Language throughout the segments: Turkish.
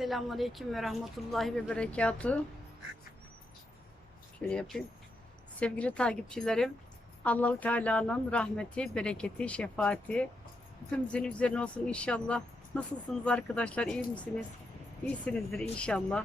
Selamünaleyküm ve rahmetullahi ve berekatuhu. Şöyle yapayım. Sevgili takipçilerim, Allahu Teala'nın rahmeti, bereketi, şefaati hepimizin üzerine olsun inşallah. Nasılsınız arkadaşlar? İyi misiniz? İyisinizdir inşallah.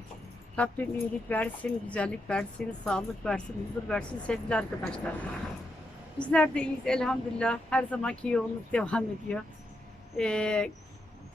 Rabbim iyilik versin, güzellik versin, sağlık versin, huzur versin sevgili arkadaşlar. Bizler de iyiyiz elhamdülillah. Her zamanki yoğunluk devam ediyor. Ee,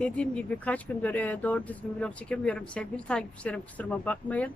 dediğim gibi kaç gündür e, doğru düzgün vlog çekemiyorum. Sevgili takipçilerim kusuruma bakmayın.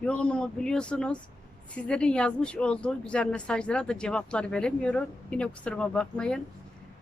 Yolunumu biliyorsunuz. Sizlerin yazmış olduğu güzel mesajlara da cevaplar veremiyorum. Yine kusuruma bakmayın.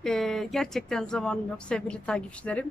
Ee, gerçekten zamanım yok sevgili takipçilerim.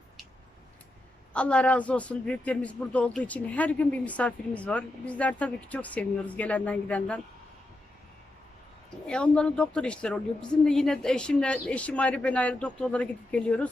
Allah razı olsun. Büyüklerimiz burada olduğu için her gün bir misafirimiz var. Bizler tabii ki çok sevmiyoruz gelenden gidenden. E, onların doktor işleri oluyor. Bizim de yine eşimle, eşim ayrı ben ayrı doktorlara gidip geliyoruz.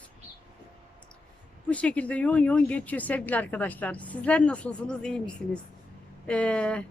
Bu şekilde yoğun yoğun geçiyor sevgili arkadaşlar. Sizler nasılsınız? iyi misiniz? Ee,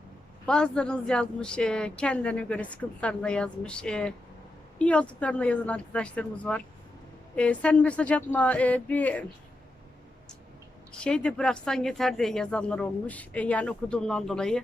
bazılarınız yazmış, e, kendilerine göre sıkıntılarını yazmış. E, iyi olduklarını yazan arkadaşlarımız var. E, sen mesaj atma, e, bir şey de bıraksan yeter diye yazanlar olmuş. E, yani okuduğumdan dolayı.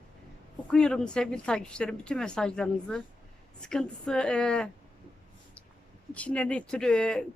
Okuyorum sevgili takipçilerim bütün mesajlarınızı. Sıkıntısı e, içinde ne tür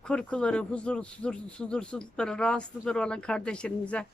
korkuları, huzursuzluk, huzursuzlukları, rahatsızlıkları olan kardeşlerimize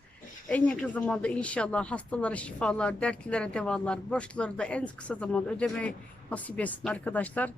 en yakın zamanda inşallah hastalara şifalar, dertlilere devalar, borçları da en kısa zamanda ödemeyi nasip etsin arkadaşlar.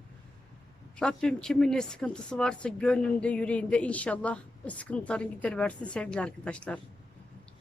Rabbim kimin ne sıkıntısı varsa gönlünde, yüreğinde inşallah sıkıntıların gider versin sevgili arkadaşlar.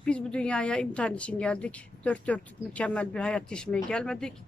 Biz bu dünyaya imtihan için geldik. Dört dörtlük mükemmel bir hayat yaşamaya gelmedik.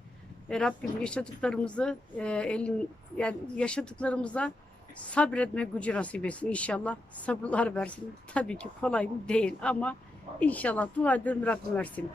E, Rabbim yaşadıklarımızı e, elin yani yaşadıklarımıza sabretme gücü nasip etsin inşallah. Sabırlar versin. Tabii ki kolay değil ama inşallah dua edelim Rabbim versin.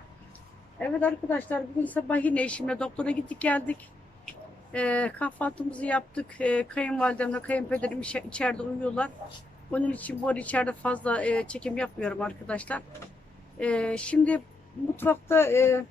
Evet arkadaşlar bugün sabah yine eşimle doktora gittik geldik. E, kahvaltımızı yaptık. E, kayınvalidemle kayınpederim içe- içeride uyuyorlar. Onun için bu arada içeride fazla e, çekim yapmıyorum arkadaşlar. E, şimdi mutfakta e,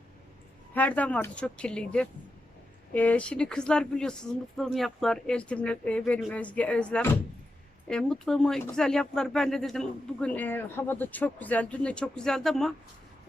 perdem vardı çok kirliydi. Ee, şimdi kızlar biliyorsunuz mutfağımı yaptılar. Eltimle e, benim Özge Özlem. E, mutfağımı güzel yaptılar. Ben de dedim bugün e, havada çok güzel. Dün de çok güzeldi ama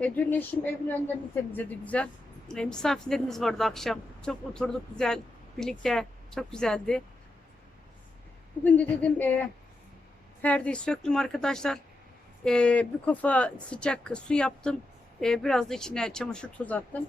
e, dün eşim evin önlerini temizledi güzel. E, misafirlerimiz vardı akşam. Çok oturduk güzel. Birlikte çok güzeldi. Bugün de dedim e, perdeyi söktüm arkadaşlar. E, bir kofa sıcak su yaptım. E, biraz da içine çamaşır tuz attım.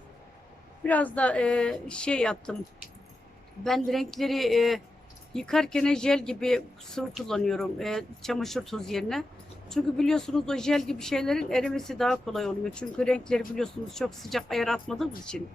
Biraz da e, şey yaptım. Ben renkleri e, yıkarken jel gibi sıvı kullanıyorum. E, çamaşır tuz yerine. Çünkü biliyorsunuz o jel gibi şeylerin erimesi daha kolay oluyor. Çünkü renkleri biliyorsunuz çok sıcak ayar atmadığımız için.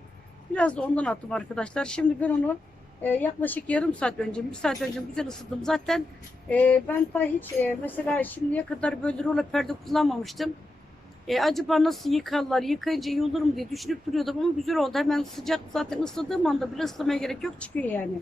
Biraz da ondan attım arkadaşlar. Şimdi ben onu e, yaklaşık yarım saat önce, bir saat önce güzel ısıttım. Zaten e, ben daha hiç e, mesela şimdiye kadar böyle rulo perde kullanmamıştım. E, acaba nasıl yıkarlar, yıkayınca iyi olur mu diye düşünüp duruyordum ama güzel oldu. Hemen sıcak zaten ısladığım anda bile ıslamaya gerek yok çıkıyor yani.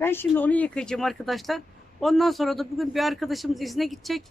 Ben şimdi onu yıkayacağım arkadaşlar. Ondan sonra da bugün bir arkadaşımız izne gidecek.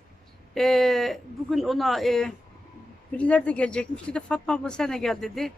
E, bugün ona e, birileri de gelecekmiş. Dedi Fatma abla sen de gel dedi.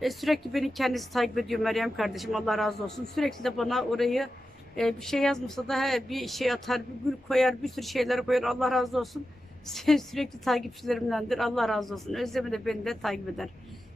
E, sürekli beni kendisi takip ediyor Meryem kardeşim Allah razı olsun. Sürekli de bana orayı e, bir şey yazmasa da he, bir şey atar, bir gül koyar, bir sürü şeyler koyar Allah razı olsun. Sürekli takipçilerimdendir. Allah razı olsun. Özlem'i de beni de takip eder.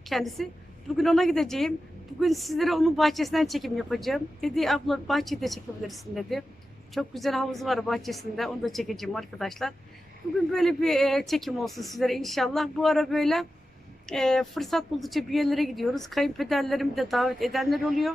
Kendisi. Bugün ona gideceğim. Bugün sizlere onun bahçesinden çekim yapacağım. Dedi abla bahçeyi de çekebilirsin dedi. Çok güzel havuzu var bahçesinde. Onu da çekeceğim arkadaşlar. Bugün böyle bir e, çekim olsun sizlere inşallah. Bu ara böyle e, fırsat buldukça bir yerlere gidiyoruz. Kayınpederlerimi de davet edenler oluyor.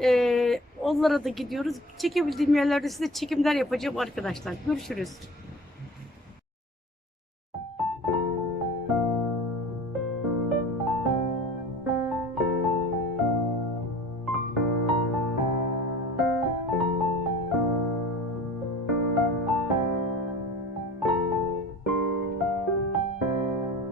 E, onlara da gidiyoruz. Çekebildiğim yerlerde size çekimler yapacağım arkadaşlar. Görüşürüz.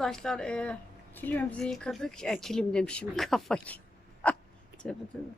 Arkadaşlar e, kilimimizi yıkadık. E, kilim demişim kafa. tövbe tövbe.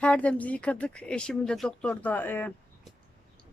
Perdemizi yıkadık. Eşimin de doktorda e,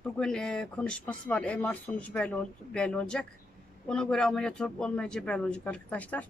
bugün e, konuşması var. MR sonucu belli, ol- belli olacak. Ona göre ameliyat olup olmayacağı belli olacak arkadaşlar.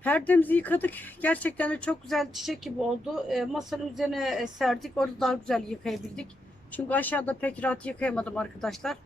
Perdemizi yıkadık. Gerçekten de çok güzel çiçek gibi oldu. E, masanın üzerine e, serdik. Orada daha güzel yıkayabildik. Çünkü aşağıda pek rahat yıkayamadım arkadaşlar.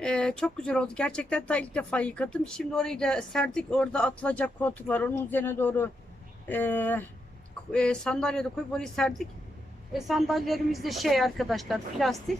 Ee, çok güzel oldu. Gerçekten daha ilk defa yıkadım. Şimdi orayı da serdik. Orada atılacak koltuk var. Onun üzerine doğru e, e, sandalye de koyup orayı serdik. E, sandalyelerimiz de şey arkadaşlar plastik.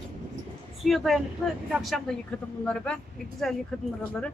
Suya dayanıklı. Bir akşam da yıkadım bunları ben. E, güzel yıkadım oraları.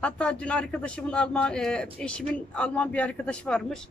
Hatta dün arkadaşımın Alman, e, eşimin Alman bir arkadaşı varmış.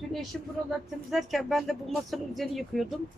Dün eşim buraları temizlerken ben de bu masanın üzerini yıkıyordum.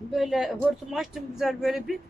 Böyle hortumu açtım güzel böyle bir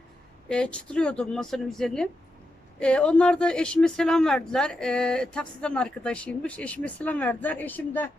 e, çıtırıyordum masanın üzerini. E, onlar da eşime selam verdiler. E, taksiden arkadaşıymış. Eşime selam verdiler. Eşim de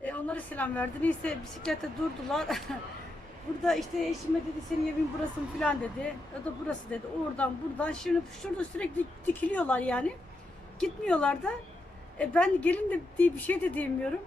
e, onlara selam verdi. Neyse bisiklete durdular. Burada işte eşime dedi senin evin burası mı falan dedi. O da burası dedi. Oradan buradan. Şimdi şurada sürekli dikiliyorlar yani. Gitmiyorlar da. E, ben gelin de diye bir şey de diyemiyorum.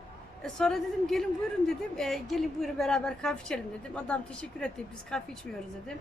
E, sonra dedim gelin buyurun dedim. E, gelin buyurun beraber kahve içelim dedim. Adam teşekkür etti. Biz kahve içmiyoruz dedim.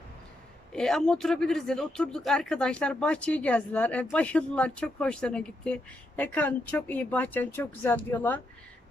E, ama oturabiliriz dedi. Oturduk arkadaşlar bahçeyi gezdiler. E, bayıldılar. Çok hoşlarına gitti. Ekan çok iyi bahçen çok güzel diyorlar.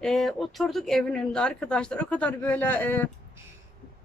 E, oturduk evin önünde arkadaşlar. O kadar böyle e,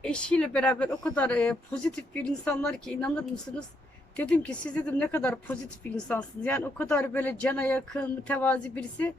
eşiyle beraber o kadar e, pozitif bir insanlar ki inanır mısınız? Dedim ki siz dedim ne kadar pozitif bir insansınız. Yani o kadar böyle cana yakın, mütevazi birisi.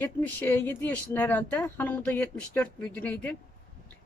77 yaşında herhalde. Hanımı da 74 müydü neydi?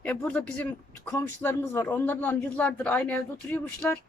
E, burada bizim komşularımız var. Onlarla yıllardır aynı evde oturuyormuşlar.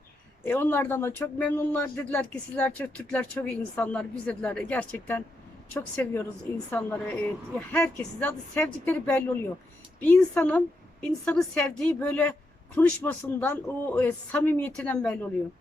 E, onlardan da çok memnunlar. Dediler ki sizler çok Türkler çok iyi insanlar. Biz dediler e, gerçekten çok seviyoruz insanları. E, herkesi zaten sevdikleri belli oluyor. Bir insanın insanı sevdiği böyle konuşmasından o e, samimiyetinden belli oluyor.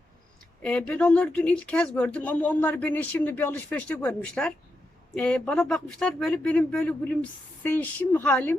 E, ben onları dün ilk kez gördüm ama onlar beni şimdi bir alışverişte görmüşler. E, bana bakmışlar böyle benim böyle gülümseyişim halim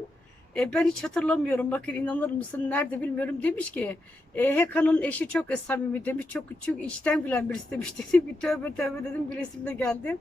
e, ben hiç hatırlamıyorum. Bakın inanır mısın? Nerede bilmiyorum. Demiş ki e, Hekan'ın eşi çok e, samimi demiş. Çok çünkü içten gülen birisi demiş. Dedim ki tövbe tövbe dedim. Gülesim de geldi.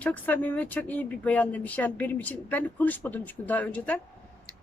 Çok samimi, çok iyi bir bayan demiş. Yani benim için ben konuşmadım çünkü daha önceden.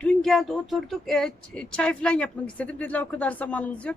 Dün geldi oturduk e, çay falan yapmak istedim. Dediler o kadar zamanımız yok.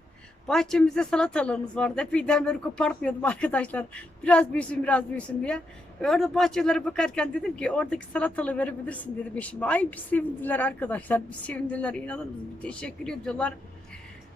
Bahçemizde salatalarımız vardı. Epeyden beri kopartmıyordum arkadaşlar. Biraz büyüsün biraz büyüsün diye. Orada bahçelere bakarken dedim ki oradaki salatalığı verebilirsin dedim eşime. Ay bir sevindiler arkadaşlar. Bir sevindiler inanır mısınız? Teşekkür ediyorlar.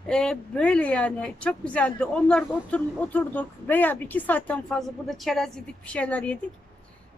Ee, böyle yani çok güzeldi. Onlar da otur, oturduk veya iki saatten fazla burada çerez yedik bir şeyler yedik.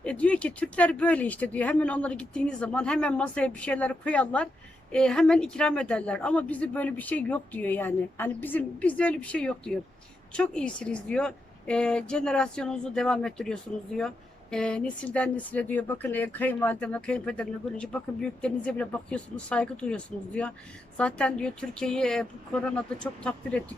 E, diyor ki Türkler böyle işte diyor. Hemen onlara gittiğiniz zaman hemen masaya bir şeyler koyarlar. E, hemen ikram ederler. Ama bizde böyle bir şey yok diyor yani. Hani bizim bizde öyle bir şey yok diyor. Çok iyisiniz diyor. E, jenerasyonunuzu devam ettiriyorsunuz diyor. E, nesilden nesile diyor. Bakın e, kayınvalidemle kayınpederimle görünce bakın büyüklerinize bile bakıyorsunuz, saygı duyuyorsunuz diyor. Zaten diyor Türkiye'yi e, bu koronada çok takdir ettik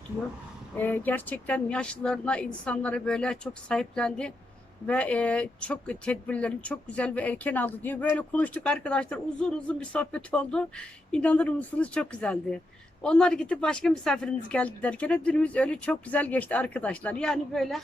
diyor. E, gerçekten yaşlılarına, insanlara böyle çok sahiplendi ve e, çok tedbirlerini çok güzel ve erken aldı diyor. Böyle konuştuk arkadaşlar. Uzun uzun bir sohbet oldu. İnanır mısınız çok güzeldi. Onlar gidip başka misafirimiz geldi derken dünümüz öyle çok güzel geçti arkadaşlar. Yani böyle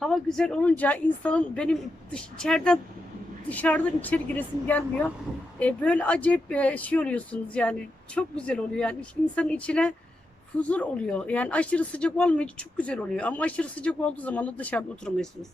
hava güzel olunca insanın benim dış, içeriden dışarıdan içeri giresim gelmiyor. E, böyle acayip e, şey oluyorsunuz yani. Çok güzel oluyor yani. insanın içine huzur oluyor. Yani aşırı sıcak olmayınca çok güzel oluyor. Ama aşırı sıcak olduğu zaman da dışarıda oturamıyorsunuz.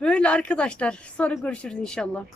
Böyle arkadaşlar. Sonra görüşürüz inşallah.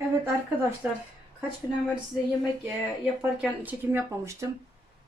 Evet arkadaşlar. Kaç gün evvel size yemek e, yaparken çekim yapmamıştım.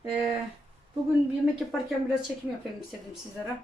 E, bugün yemek yaparken biraz çekim yapayım istedim sizlere.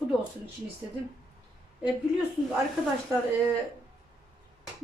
Bu da olsun için istedim. E, biliyorsunuz arkadaşlar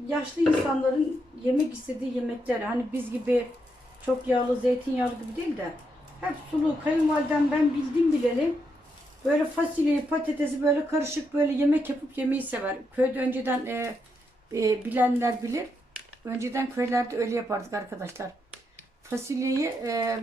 yaşlı insanların yemek istediği yemekler hani biz gibi çok yağlı zeytinyağlı gibi değil de hep sulu kayınvalidem ben bildim bileli Böyle fasulyeyi, patatesi böyle karışık böyle yemek yapıp yemeyi sever. Köyde önceden e, e, bilenler bilir. Önceden köylerde öyle yapardık arkadaşlar. Fasulyeyi e,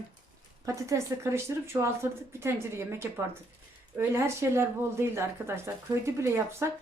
patatesle karıştırıp çoğaltırdık. Bir tencere yemek yapardık. Öyle her şeyler bol değildi arkadaşlar. Köyde bile yapsak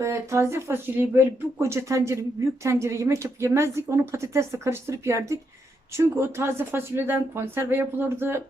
e, taze fasulyeyi böyle bu koca tencere, büyük tencere yemek yapıp yemezdik. Onu patatesle karıştırıp yerdik. Çünkü o taze fasulyeden konserve yapılırdı.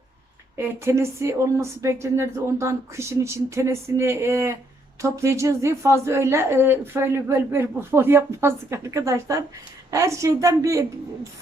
E, tenesi olması beklenirdi. Ondan kışın için tenesini e, toplayacağız diye fazla öyle e, böyle böyle böyle bol bol yapmazdık arkadaşlar. Her şeyden bir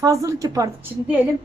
fazlalık yapardık. Şimdi diyelim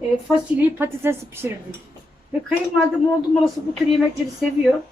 e, fasulyeyi patatesi pişirirdik. Ve kayınvalidem oldum orası bu tür yemekleri seviyor.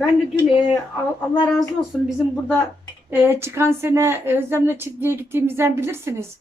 Ben de dün e, Al- Allah razı olsun bizim burada e, çıkan sene Özlem'le çiftliğe gittiğimizden bilirsiniz.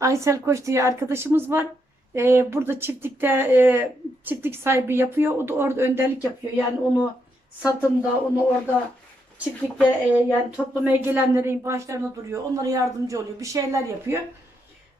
Aysel Koç diye arkadaşımız var. E, burada çiftlikte e, çiftlik sahibi yapıyor. O da orada önderlik yapıyor. Yani onu satımda, onu orada çiftlikte e, yani toplamaya gelenlerin başlarına duruyor. Onlara yardımcı oluyor. Bir şeyler yapıyor.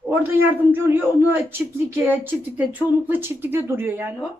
Orada yardımcı oluyor. Onu çiftlik e, çiftlikte çoğunlukla çiftlikte duruyor yani o.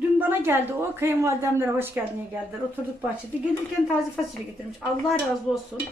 Dün bana geldi o. Kayınvalidemlere hoş geldin geldiler. Oturduk bahçede. Gelirken taze fasulye getirmiş. Allah razı olsun.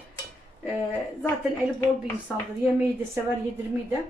Ee, zaten eli bol bir insandır. Yemeği de sever, yedirmeyi de.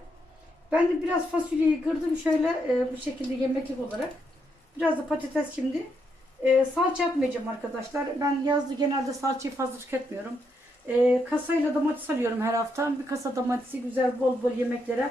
Ben de biraz fasulyeyi kırdım şöyle e, bu şekilde yemeklik olarak. Biraz da patates şimdi. E, salça yapmayacağım arkadaşlar. Ben yazdı genelde salçayı fazla tüketmiyorum. E, kasayla domates alıyorum her hafta. Bir kasa domatesi güzel bol bol yemeklere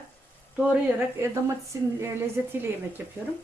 doğrayarak e, domatesin e, lezzetiyle yemek yapıyorum.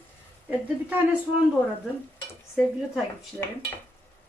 E, de bir tane soğan doğradım. Sevgili takipçilerim.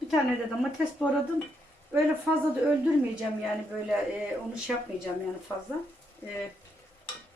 Bir tane de domates doğradım. Öyle fazla da öldürmeyeceğim yani böyle e, onu şey yapmayacağım yani fazla. E,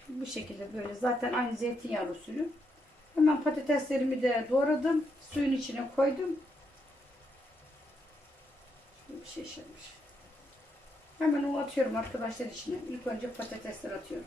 bu şekilde böyle zaten aynı zeytinyağı usulü. Hemen patateslerimi de doğradım. Suyun içine koydum. Bir şey şeymiş. Hemen onu atıyorum arkadaşlar içine. İlk önce patatesler atıyorum.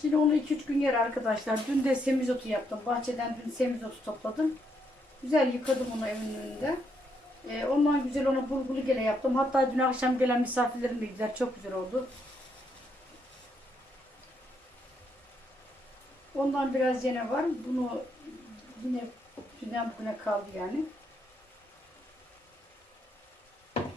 Şimdi onu 2-3 gün yer arkadaşlar. Dün de semizotu yaptım. Bahçeden dün semizotu topladım. Güzel yıkadım onu evin önünde. Ee, ondan güzel ona bulgulu gele yaptım. Hatta dün akşam gelen misafirlerim de yediler. Çok güzel oldu. Ondan biraz yine var. Bunu yine dünden bugüne kaldı yani.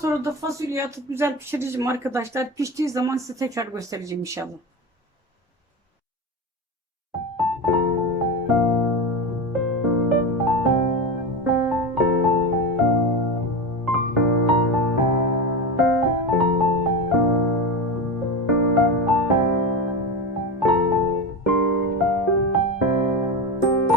Sonra da fasulyeyi atıp güzel pişireceğim arkadaşlar. Piştiği zaman size tekrar göstereceğim inşallah.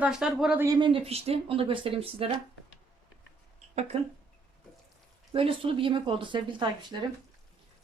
Arkadaşlar bu arada yemeğim de pişti. Onu da göstereyim sizlere. Bakın. Böyle sulu bir yemek oldu sevgili takipçilerim.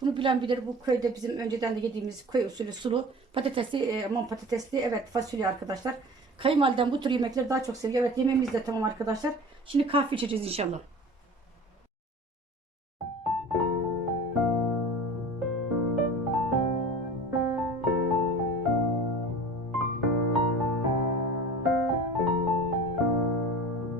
Bunu bilen bilir bu köyde bizim önceden de yediğimiz köy usulü sulu patatesli e, aman patatesli evet fasulye arkadaşlar. Kayınvalidem bu tür yemekleri daha çok seviyor. Evet yemeğimiz de tamam arkadaşlar. Şimdi kahve içeceğiz inşallah.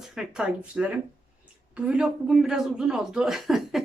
Sevgili takipçilerim. Bu vlog bugün biraz uzun oldu.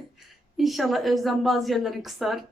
İnşallah Özlem bazı yerlerini kısar.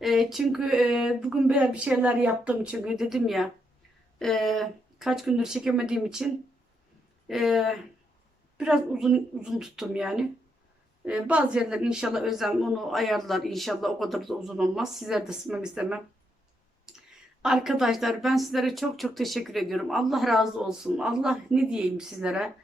E, çünkü e, bugün böyle bir şeyler yaptım çünkü dedim ya. e, kaç gündür çekemediğim için e, biraz uzun uzun tuttum yani. E, bazı yerler inşallah Özlem onu ayarlar inşallah o kadar da uzun olmaz. Sizler de sıkmak istemem. Arkadaşlar ben sizlere çok çok teşekkür ediyorum. Allah razı olsun. Allah ne diyeyim sizlere.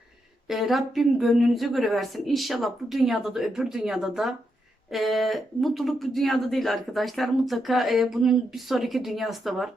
E, Rabbim gönlünüze göre versin. İnşallah bu dünyada da öbür dünyada da e, mutluluk bu dünyada değil arkadaşlar. Mutlaka e, bunun bir sonraki dünyası da var.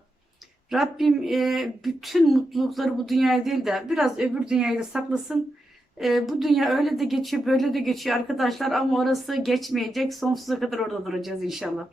Rabbim e, bütün mutlulukları bu dünyaya değil de biraz öbür dünyayı da saklasın. E, bu dünya öyle de geçiyor böyle de geçiyor arkadaşlar ama orası geçmeyecek. Sonsuza kadar orada duracağız inşallah.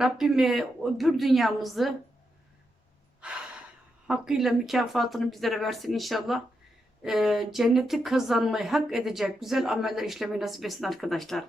Rabbim e, öbür dünyamızı hakkıyla mükafatını bizlere versin inşallah. E, cenneti kazanmayı hak edecek güzel ameller işlemeyi nasip etsin arkadaşlar.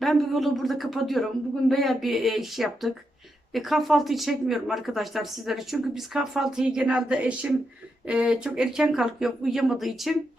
Ben bu yolu burada kapatıyorum. Bugün bayağı bir e, iş yaptık. E, kahvaltıyı çekmiyorum arkadaşlar sizlere. Çünkü biz kahvaltıyı genelde eşim e, çok erken kalkıyor uyuyamadığı için.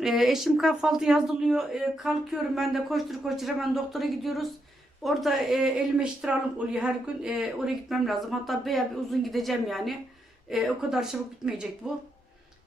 E, eşim kahvaltıyı hazırlıyor. E, kalkıyorum ben de koştur koştur hemen doktora gidiyoruz. Orada e, elime şitralık oluyor her gün. E, oraya gitmem lazım. Hatta bayağı bir uzun gideceğim yani. E, o kadar çabuk bitmeyecek bu.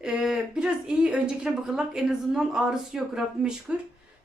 E, biraz iyi öncekine bakalım. En azından ağrısı yok Rabbime şükür.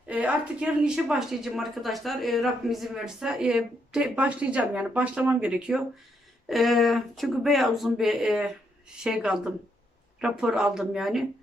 E, artık yarın işe başlayacağım arkadaşlar. E, Rabbim izin verirse. E, de başlayacağım yani. Başlamam gerekiyor. E, çünkü bayağı uzun bir e, şey kaldım. Rapor aldım yani.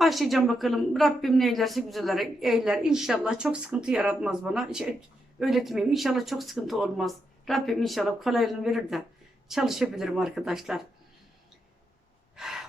Başlayacağım bakalım. Rabbim ne eylerse güzel eyler. İnşallah çok sıkıntı yaratmaz bana. Şey, öğretmeyeyim. İnşallah çok sıkıntı olmaz. Rabbim inşallah kolaylığını verir de çalışabilirim arkadaşlar.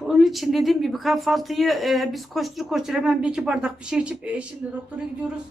Onun için dediğim gibi kahvaltıyı e, biz koştur koştur hemen bir iki bardak bir şey içip e, eşimle doktora gidiyoruz.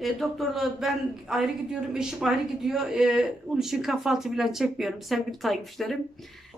E, doktorla ben ayrı gidiyorum, eşim ayrı gidiyor. E, onun için kahvaltı falan çekmiyorum sevgili takipçilerim.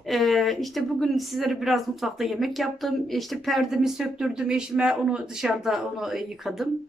E, işte bugün sizlere biraz mutfakta yemek yaptım. İşte perdemi söktürdüm eşime onu dışarıda onu e, yıkadım.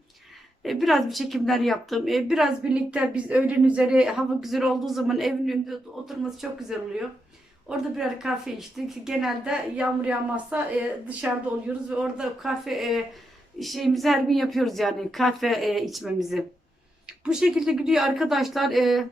E, biraz bir çekimler yaptım. E, biraz birlikte biz öğlen üzeri hava güzel olduğu zaman evin önünde oturması çok güzel oluyor. Orada birer kahve içtik. Genelde yağmur yağmazsa e, dışarıda oluyoruz ve orada kahve e, şeyimizi her gün yapıyoruz yani kahve e, içmemizi. Bu şekilde gidiyor arkadaşlar. E,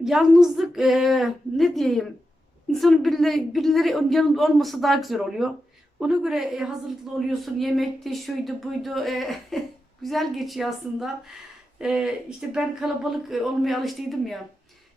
yalnızlık e, ne diyeyim insanın birileri, birileri yanında olması daha güzel oluyor. Ona göre e, hazırlıklı oluyorsun. Yemekti, şuydu, buydu. E, güzel geçiyor aslında. E, işte ben kalabalık e, olmaya alıştıydım ya.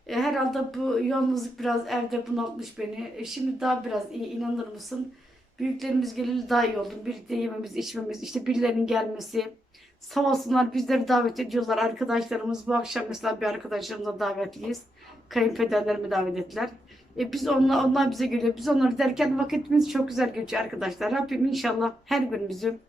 E, herhalde bu yalnızlık biraz evde bunaltmış beni. E, şimdi daha biraz iyi inanır mısın? Büyüklerimiz geleli daha iyi oldu. Birlikte yememiz, içmemiz, işte birilerinin gelmesi. Sağ olsunlar bizleri davet ediyorlar. Arkadaşlarımız bu akşam mesela bir arkadaşlarımızla davetliyiz. Kayınpederlerimi davet ettiler. E biz onlar, onlar bize geliyor. Biz onları derken vakitimiz çok güzel geçiyor arkadaşlar. Rabbim inşallah her günümüzü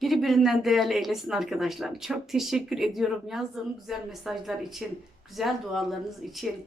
birbirinden değerli eylesin arkadaşlar. Çok teşekkür ediyorum yazdığım güzel mesajlar için, güzel dualarınız için.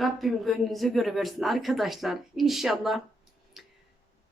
Rabbim gönlünüze göre versin arkadaşlar. İnşallah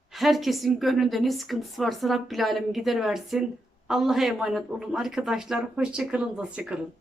herkesin gönlünde ne sıkıntısı varsa Rabbil Alem gider versin. Allah'a emanet olun arkadaşlar. Hoşçakalın, dostçakalın.